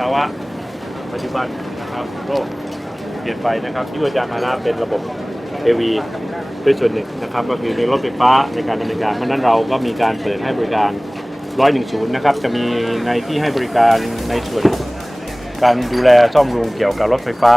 ภาวะปัจจุบันนะครับโลกเปลี่ยนไปนะครับยุยานพาหนะเป็นระบบ AV ด้วยส่วนหนึ่งนะครับก็คือในรถไฟฟ้าในการดำเนินการเพราะนั้นเราก็มีการเปิดให้บริการ110นะครับจะมีในที่ให้บริการในส่วน การดูแลซ่อมบำรุงเกี่ยวกับรถไฟฟ้า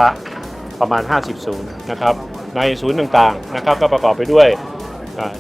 ประมาณ 50 ศูนย์นะครับในศูนย์ต่างๆนะครับก็ประกอบไปด้วย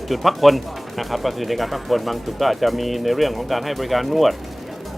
จุดพักคนนะครับก็คือในการพักคนบางจุดก็อาจจะมีในเรื่องของการให้บริการนวด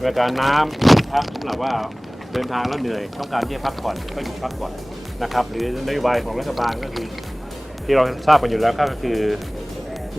บริการน้ำพักสำหรับว่าเดินทางแล้วเหนื่อยต้องการที่จะพักผ่อนก็หยุดพักผ่อนนะครับ หรือนโยบายของรัฐบาลก็คือ ที่เราทราบกันอยู่แล้วก็คือ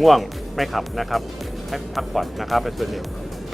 ง่วงไม่ขับนะครับให้พักผ่อนนะครับเป็นส่วนหนึ่ง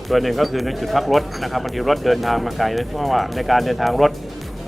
ส่วนหนึ่งก็คือในจุดพักรถนะครับบางทีรถเดินทางมาไกลเพราะว่าในการเดินทางรถ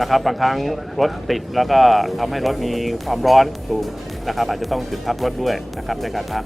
นะครับบางครั้งรถติดแล้วก็ทำให้รถมีความร้อนสูงนะครับอาจจะต้องจุดพักรถด้วยนะครับในการพัก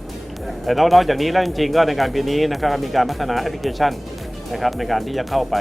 แต่นอกจากนี้แล้วจริงๆก็ในการปีนี้นะครับมีการพัฒนาแอปพลิเคชัน นะครับในการที่จะเข้าไป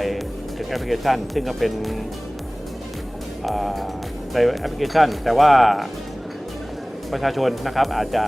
ถึงแอปพลิเคชัน ซึ่งก็เป็นในแอปพลิเคชัน แต่ว่าประชาชนนะครับอาจจะ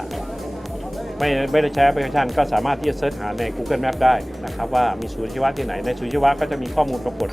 ไม่ไม่ได้ใช้แอปพลิเคชัน ก็สามารถที่จะเสิร์ชหาใน Google Map ได้นะครับว่ามีศูนย์ชีวะที่ไหนในศูนย์ชีวะก็จะมีข้อมูลปรากฏ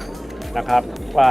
นะครับว่า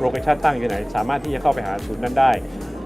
โลเคชันตั้งอยู่ไหน สามารถที่จะเข้าไปหาศูนย์นั้นได้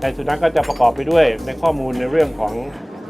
ในศูนย์นั้นก็จะประกอบไปด้วยในข้อมูลในเรื่องของ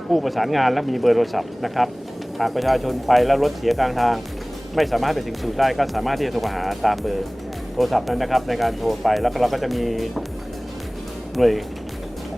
ผู้ประสานงานและมีเบอร์โทรศัพท์นะครับหากประชาชนไปแล้วรถเสียกลางทาง ไม่สามารถไปถึงศูนย์ได้ก็สามารถที่จะโทรหาตามเบอร์โทรศัพท์นั้นนะครับในการโทรไปแล้วก็เราก็จะมีหน่วย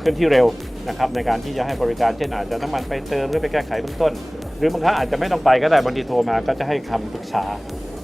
เคลื่อนที่เร็วนะครับในการที่จะให้บริการเช่นอาจจะน้ำมันไปเติมหรือไปแก้ไขเบื้องต้น หรือบางครั้งอาจจะไม่ต้องไปก็ได้บางทีโทรมาก็จะให้คำปรึกษา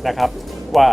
นะครับว่า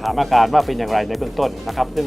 ถามอาการว่าเป็นอย่างไรในเบื้องต้นนะครับ ซึ่ง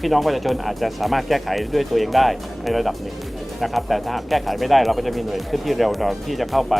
พี่น้องประชาชนอาจจะสามารถแก้ไขด้วยตัวเองได้ในระดับหนึ่งนะครับ แต่ถ้าแก้ไขไม่ได้เราก็จะมีหน่วยเคลื่อนที่เร็วเราที่จะเข้าไป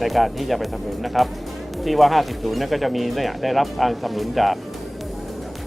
ในการที่จะไปสนับสนุนนะครับ ที่ว่า 50ศูนย์นั่นก็จะมีเนี่ยได้รับการสนับสนุนจาก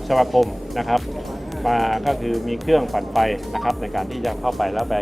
สมาคมนะครับ มาก็คือมีเครื่องปั่นไฟนะครับ ในการที่จะเข้าไปแล้วไป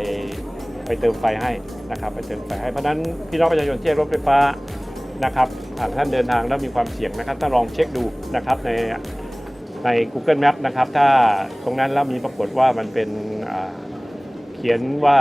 ไปเติมไฟให้นะครับไปเติมไฟให้เพราะนั้นพี่น้องประชาชนที่รถไฟฟ้านะครับหากท่านเดินทางแล้วมีความเสี่ยงนะครับถ้าลองเช็คดูนะครับในใน Google Map นะครับ ถ้าตรงนั้นแล้วมีปรากฏว่ามันเป็นเขียนว่า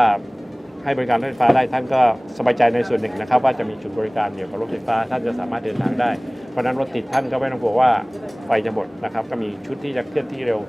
ให้บริการรถไฟฟ้าได้ท่านก็สบายใจในส่วนหนึ่งนะครับ ว่าจะมีจุดบริการเกี่ยวกับรถไฟฟ้า ท่านจะสามารถเดินทางได้ เพราะนั้นรถติดท่านก็ไม่ต้องกลัวว่าไฟจะหมดนะครับ ก็มีชุดที่จะเคลื่อนที่เร็ว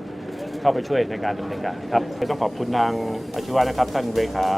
เข้าไปช่วยในการดำเนินการครับต้องขอบคุณทางอาชีวะนะครับ ท่านเรขา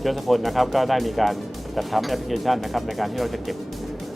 เจษพลนะครับก็ได้มีการจัดทำแอปพลิเคชันนะครับในการที่เราจะเก็บ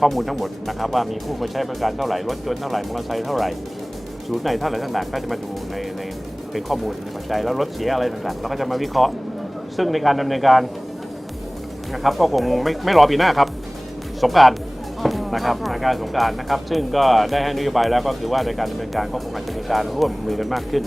ข้อมูลทั้งหมดนะครับว่ามีผู้มาใช้บริการเท่าไหร่รถยนต์เท่าไหร่มอเตอร์ไซค์เท่าไหร่ศูนย์ไหนเท่าไหร่ต่างๆก็จะมาดูในในเป็นข้อมูลในปัจจัยแล้วรถเสียอะไรต่างๆเราก็จะมาวิเคราะห์ ซึ่งในการดำเนินการนะครับ ก็คงไม่ไม่รอปีหน้าครับ สงกรารนะครับในการสงกรารนะครับ ซึ่งก็ได้ให้นโยบายแล้วก็คือว่าในการดำเนินการก็คงอาจจะมีการร่วมมือกันมากขึ้น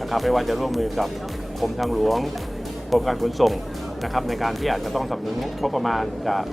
นะครับไม่ว่าจะร่วมมือกับกรมทางหลวงกรมการขนส่งนะครับ ในการที่อาจจะต้องสนับสนุนงบประมาณจาก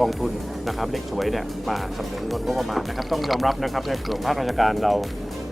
กองทุนนะครับเลขสวยเนี่ยมาสนับสนุนงบประมาณนะครับ ต้องยอมรับนะครับในส่วนภาคราชการเรา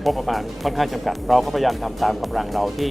งบประมาณค่อนข้างจำกัด เราก็พยายามทำตามกำลังเราที่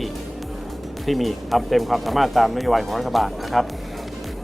ที่มีทำเต็มความสามารถตามนโยบายของรัฐบาลนะครับ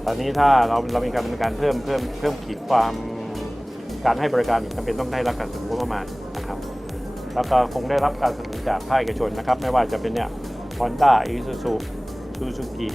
ตอนนี้ถ้าเราเรามีการดำเนินการเพิ่มเพิ่มเพิ่มขีดความการให้บริการจำเป็นต้องได้รับการสนับสนุนประมาณนะครับ แล้วก็คงได้รับการสนับสนุนจากภาคเอกชนนะครับ ไม่ว่าจะเป็นเนี่ยฮอนด้าอีซูซูซูซูกิ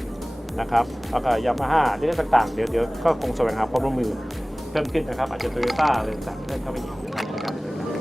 นะครับแล้วก็ยามาฮ่าเรื่องต่างๆ เดี๋ยวเดี๋ยวก็คงแสวงหาความร่วมมือเพิ่มขึ้นนะครับ อาจจะโตโยต้าอะไรต่างๆเพิ่มเข้าไปอีกในการดำเนินการ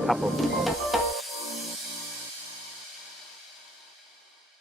ครับผม